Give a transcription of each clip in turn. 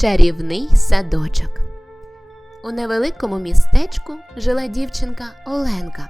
Чарівний садочок. У невеликому містечку жила дівчинка Оленка.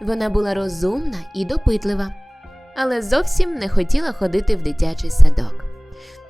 Вона була розумна і допитлива, але зовсім не хотіла ходити в дитячий садок.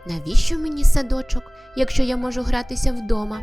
Навіщо мені садочок, якщо я можу гратися вдома?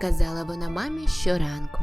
казала вона мамі щоранку.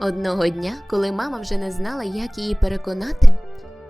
Одного дня, коли мама вже не знала, як її переконати,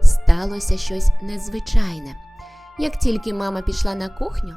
сталося щось незвичайне. Як тільки мама пішла на кухню,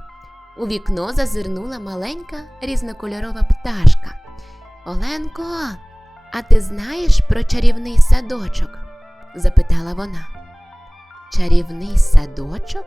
у вікно зазирнула маленька різнокольорова пташка. Оленко, а ти знаєш про чарівний садочок? запитала вона. Чарівний садочок?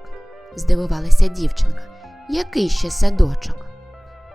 здивувалася дівчинка. Який ще садочок?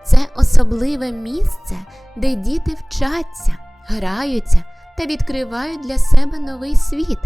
Це особливе місце, де діти вчаться, граються та відкривають для себе новий світ.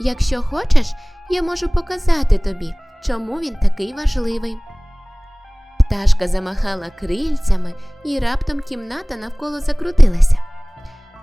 Якщо хочеш, я можу показати тобі, чому він такий важливий. Пташка замахала крильцями, і раптом кімната навколо закрутилася.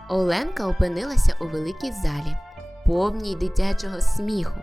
Оленка опинилася у великій залі, повній дитячого сміху.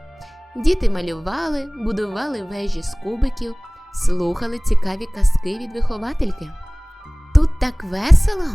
Діти малювали, будували вежі з кубиків, слухали цікаві казки від виховательки. Тут так весело.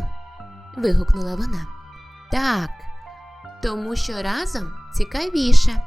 вигукнула вона. Так, тому що разом цікавіше,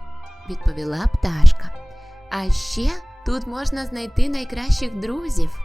відповіла пташка. А ще тут можна знайти найкращих друзів.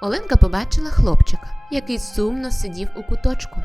Оленка побачила хлопчика, який сумно сидів у куточку.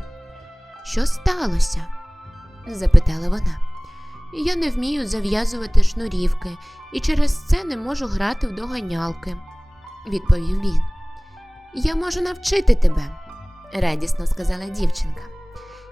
Що сталося? запитала вона. Я не вмію зав'язувати шнурівки і через це не можу грати в доганялки, відповів він. Я можу навчити тебе, радісно сказала дівчинка.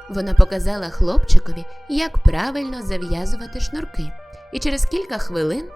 Вона показала хлопчикові, як правильно зав'язувати шнурки, і через кілька хвилин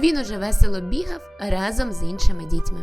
він уже весело бігав разом з іншими дітьми.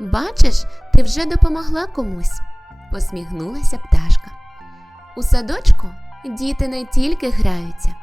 Бачиш, ти вже допомогла комусь, посміхнулася пташка. У садочку діти не тільки граються,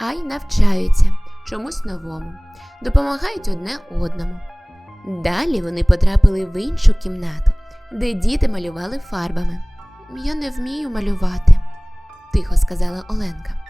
а й навчаються чомусь новому, допомагають одне одному. Далі вони потрапили в іншу кімнату, де діти малювали фарбами. Я не вмію малювати, тихо сказала Оленка.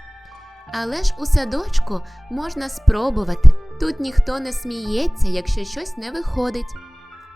Але ж у садочку можна спробувати. Тут ніхто не сміється, якщо щось не виходить,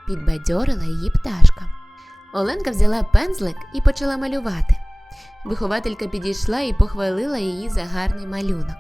підбадьорила її пташка. Оленка взяла пензлик і почала малювати. Вихователька підійшла і похвалила її за гарний малюнок.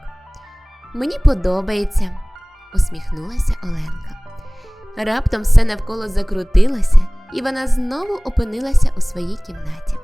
Мені подобається, усміхнулася Оленка. Раптом все навколо закрутилося, і вона знову опинилася у своїй кімнаті.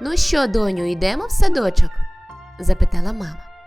Ну що, доню, йдемо в садочок? запитала мама.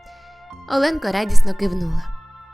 Оленка радісно кивнула.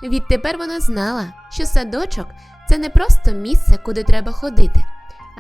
Відтепер вона знала, що садочок це не просто місце, куди треба ходити,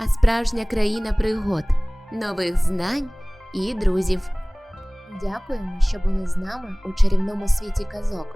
а справжня країна пригод, нових знань і друзів. Дякуємо, що були з нами у чарівному світі казок.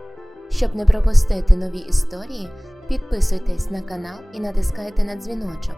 Щоб не пропустити нові історії, підписуйтесь на канал і натискайте на дзвіночок.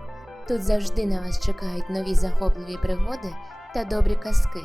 Тут завжди на вас чекають нові захопливі пригоди та добрі казки.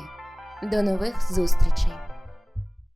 До нових зустрічей!